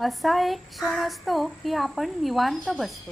असा एक क्षण असतो की आपण निवांत बसतो.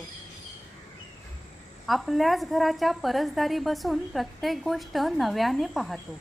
आपल्याच घराच्या परसदारी बसून प्रत्येक गोष्ट नव्याने पाहतो.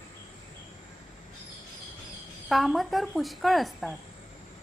कामं तर पुष्कळ असतात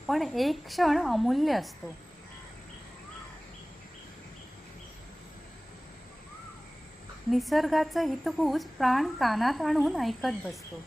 पण एक क्षण अमूल्य असतो. निसर्गाचं हितगुज प्राण कानात आणून ऐकत बसतो.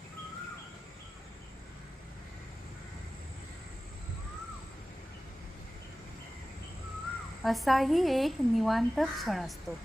असाही एक निवांत क्षण असतो.